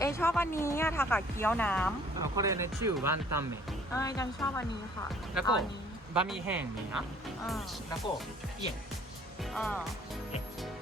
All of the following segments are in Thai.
เอยชอบอันนี้อะทากะเกี๊ยวน้ あこれね中ワンタン麺 ำเอ้ยจันชอบอันนี้ค่ะ แล้วก็ เอาอันนี้ บะหมี่แห้งนี่นะ อ่า แล้วก็เอี่ยน อ่า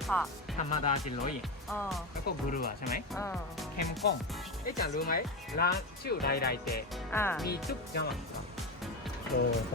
ค่ะ ธรรมดาจินร้อยเอี่ยน เออ แล้วก็บุรุษใช่ไหม เออ เข้มข้นเอ๊ะจังรู้ไหมร้านชื่อไรไรเตะ อ่า มีทุกจังหวัดครับโอ้โห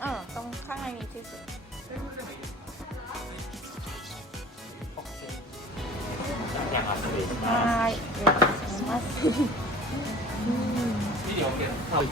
เออตรงข้างในนี้ที่สุด はい、お願いします。はい、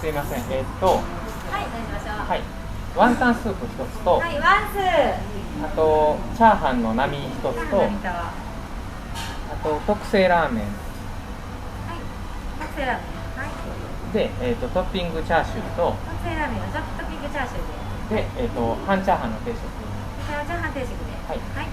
すいません、えっと。はい、ワンタンスープ一つと。はい、ワンス。あと、チャーハンの波一つと。あと、特製ラーメン。はい。特製ラーメン。はい。で、えっと、トッピングチャーシューと。特製ラーメントッピングチャーシューで。で、えっと、半チャーハンの定食。チャーチャーハン定食で。はいはい。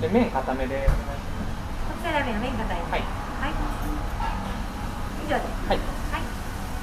で麺固めで特製ラーメンの麺硬い。はいはい。以上です。はいはい。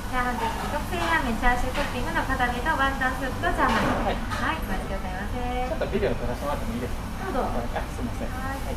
チャーハン定食、特製ラーメン、チャーシュートッピングの固めとワンタンスープとチャーハン。はいはい、お待ちくださいませ。ちょっとビデオ撮らせてもらってもいいですかどうぞ。あすいませんはいはい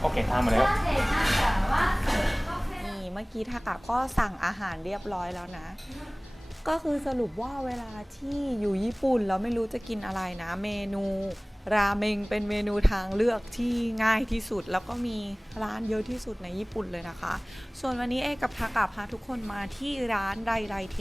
OK ทำมาแล้ว ワンス、ワンス。 นี่เมื่อกี้ทากะก็สั่งอาหารเรียบร้อยแล้วนะ ก็คือสรุปว่าเวลาที่อยู่ญี่ปุ่นแล้วไม่รู้จะกินอะไรนะเมนู ราเมงเป็นเมนูทางเลือกที่ง่ายที่สุด แล้วก็มีร้านเยอะที่สุดในญี่ปุ่นเลยนะคะ ส่วนวันนี้เอกับทากาพาทุกคนมาที่ร้านไรไรเท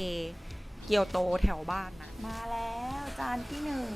เกียวโตแถวบ้านนะมาแล้วจานที่หนึ่ง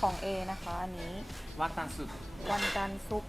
ของเอนะคะอันนี้วันจันสุดวันจันทร์ซุป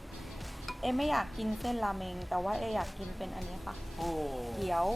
เอไม่อยากกินเส้นราเมง แต่ว่าเออยากกินเป็นอันนี้ค่ะโอ้เกี๊ยว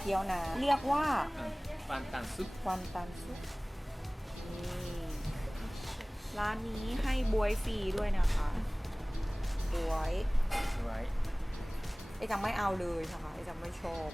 เกี๊ยวนาเรียกว่า วานตันซุปวานตันซุปนี่ร้านนี้ให้บวยฟรีด้วยนะคะบวยไว้ไอจังไม่เอาเลยนะคะไอจังไม่ชอบ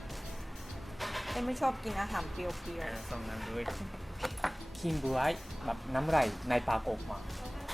ไอ้ไม่ชอบกินอาหารเปรี้ยวอ่ส่งน้ำด้วยคินบุไอแบบน้ำไหลในปากอกมา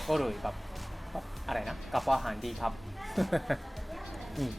ก็เลยแบบแบบอะไรนะกับอาหารดีครับ อืม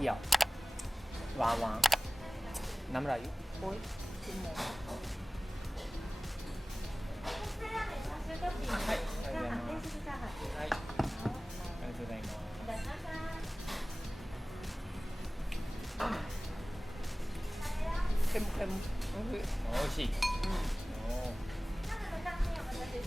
เดี่ยววางวางน้ำไหลโอ๊ยกินหมดเค็มเค็มโอเคโอ้ชิโอ้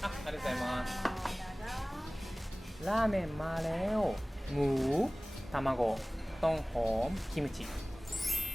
อะอะไรใส่มาราเมนมาแล้ว หมูทามาโกะ หมู卵ต้นหอมキムチ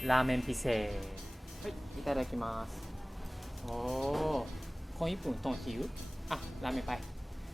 ラーメンพิเศษはい、いただきますโอ้คนญี่ปุ่นต้องหิวอ่ะราเมนไป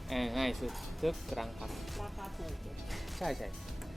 เออง่ายสุดตึกกลางครับ ราคาถูก ใช่ใช่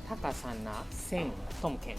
ถ้ากาซันนะเส้นต้มแข็ง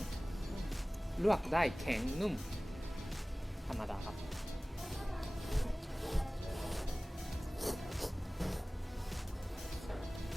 ลวกได้แข็งนุ่ม ธรรมดาครับ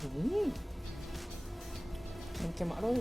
อืมมันเค็มอร่อย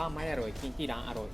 บ้านไม่อร่อยกินที่ร้านอร่อย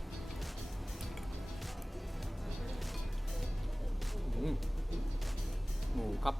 หมูครับ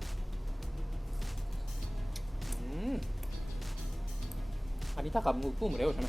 อันนี้ถ้ากับหมูปุ้มเร็วใช่ไหม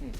อืม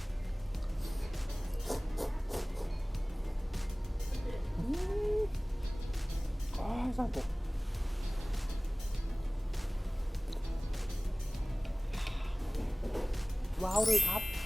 อืมอ่า最高ว้าวเลยครับ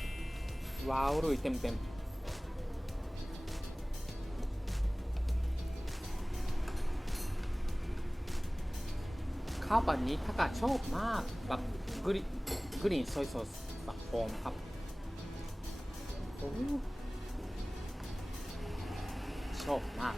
ว้าวเลยเต็มเต็มข้าวแบบนี้ถ้ากาชอบมากแบบกรีกรีนซอยซอสแบบหอมครับโอ้ชอบมาก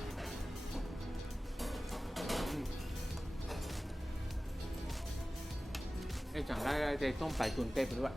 เอ้ยจังได้ได้ต้องไปกรุงเทพด้วย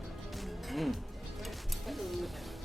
อืม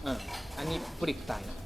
อออันนี้ปริกไก่นะ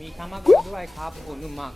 มีทามาโกะด้วยครับโอ้นุ่มมาก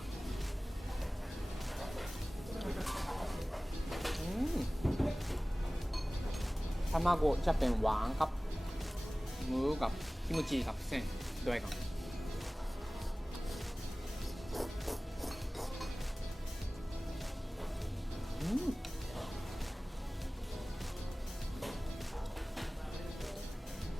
อืม卵จะเป็นหวานครับหมูกับคิมจิกับเส้นด้วยกันอืม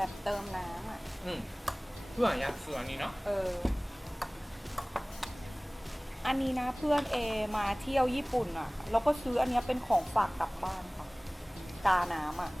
แบบเติมน้ำอะเพื่ออยากเสือนี้เนาะเออ อันนี้นะเพื่อนเอมาเที่ยวญี่ปุ่นอะ แล้วก็ซื้ออันเนี้ยเป็นของฝากกลับบ้านค่ะ กาน้ำอะ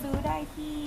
ซื้อได้ที่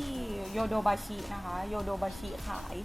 โยโดบาชินะคะ โยโดบาชิขาย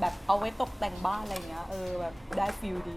แบบเอาไว้ตกแต่งบ้านอะไรเงี้ย เออแบบได้ฟิลดี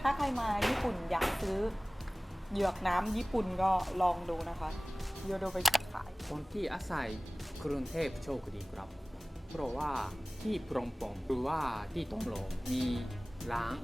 ถ้าใครมาญี่ปุ่นอยากซื้อเหยือกน้ำญี่ปุ่นก็ลองดูนะคะ โยโดบาชิขาย คนที่อาศัยกรุงเทพโชคดีครับ เพราะว่าที่พรหมปงหรือว่าที่ตงโลมีร้าน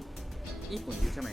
ญี่ปุ่นอยู่ใช่ไหม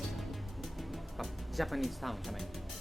แบบญี่ปุ่นสไตล์ใช่ไหม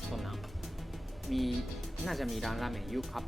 ตรงนั้นมีน่าจะมีร้านราเมงอยู่ครับ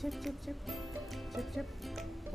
チュッチュッチュッチュッチュッお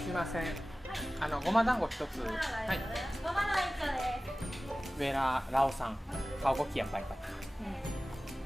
すいません あのごま団子一つはいごまの一丁です เวลาเราสั่งเขาก็เขียนไปไป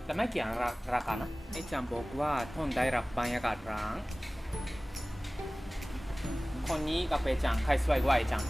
แต่ไม่เขียนราราคานะไอ้จำบอกว่าท่านได้รับบรรยากาศร้างคนนี้กับเปจังใครสวยกว่าไอ้จัง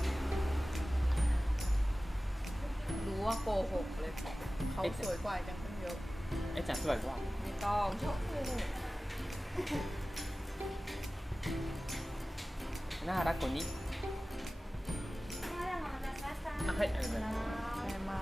รู้ว่าโกหกเลย เขาสวยกว่าจังตั้งเยอะ ไอ้จังสวยกว่า ไม่ต้อง น่ารักกว่านี้ お待たせしました อ่ะให้อะไรนะ แม่มา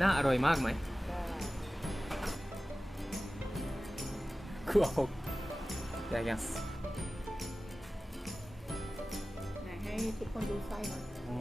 น่าอร่อยมากไหมคือเอาいただきます ไหนให้ทุกคนดูไส้หน่อย うん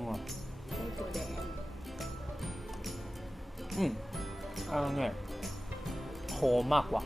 ไส้ถั่วแดง อืมあのねหอมมากกว่า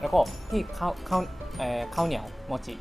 แล้วก็ที่ข้าวข้าวเอ่อข้าวเหนียวโมจิ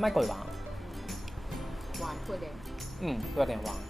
ไม่ก่อยหวานหวานถั่วแดงอืมตัวแดงหวาน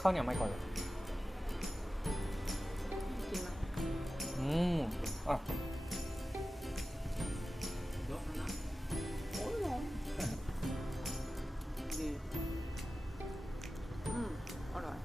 ข้าวเหนียวไม่ก่อยหวานกินมาอืมอะโอ้ยร้อนดีอืมอร่อย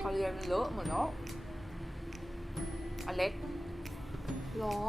คาเรียนมันเลอะหมดแล้วอันเล็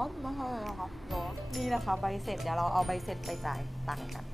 อนไม่ใช่เลยนะคะร้อนนี่นะคะใบเสร็จเดี๋ยวเราเอาใบเสร็จไปจ่ายตังค์กัน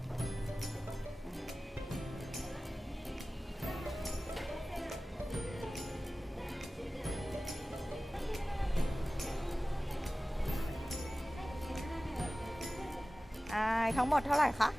อ่าทั้งหมดเท่าไหร่คะ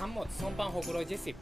ทั้งหมดสองพันหกร้อยเจ็ดสิบ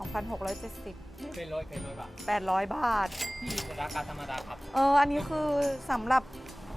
2,670 เป็นร้อยเป็นร้อยบาท800 บาทที่ราคาธรรมดาครับ เออ อันนี้คือสำหรับ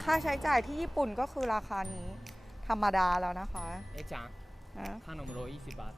ค่าใช้จ่ายที่ญี่ปุ่นก็คือราคานี้ ธรรมดาแล้วนะคะเอะจังนะขนมร้อยยี่สิบบาท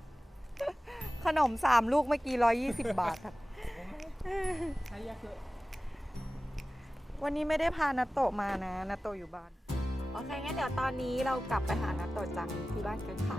ขนม3ลูกเมื่อกี้120บาทค่ะ最悪วันนี้ไม่ได้พานาโตะมานะนาโตะอยู่บ้าน โอเคงั้นเดี๋ยวตอนนี้เรากลับไปหานาโตะจังที่บ้านกันค่ะ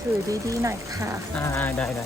ถือดีๆหน่อยค่ะ อ่าได้ได้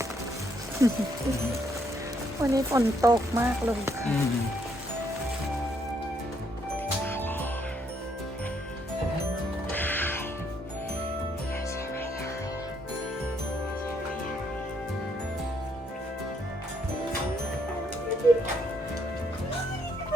วันนี้ฝนตกมากเลยค่ะ อืม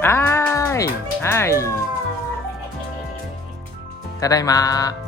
はいはいただいま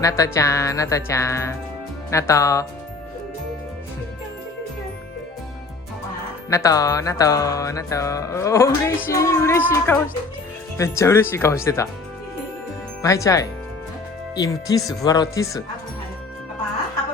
なとちゃんなとちゃん なと。なとなとなと。お嬉しい嬉しい顔してめっちゃ嬉しい顔してた。まいちゃい。イムティスフワロティス。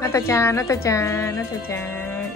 なとちゃんなとちゃんなとちゃん。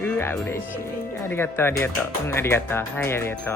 うわ嬉しい。ありがとうありがとう。うんありがとう。はいありがとう。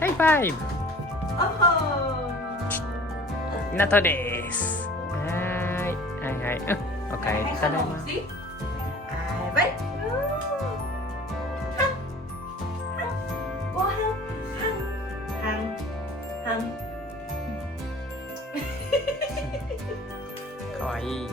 ハイファイブ？なとです。ですはーいはいはいうんおかえり ให้ข た น だい ม ま สิอ่าไปโอ้ฮังฮังฮัง かわいい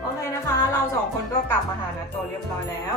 โอเคนะคะ เราสองคนก็กลับมาหานาโตเรียบร้อยแล้ว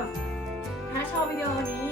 ถ้าชอบวิดีโอนี้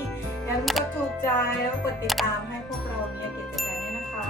อย่าลืมกดถูกใจแล้วกดติดตามให้พวกเราเมียเก็บใจด้วยนะคะ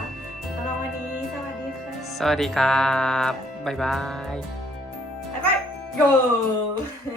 สำหรับวันนี้สวัสดีค่ะ สดี สวัสดีครับ บ๊ายบาย บ๊ายบายโย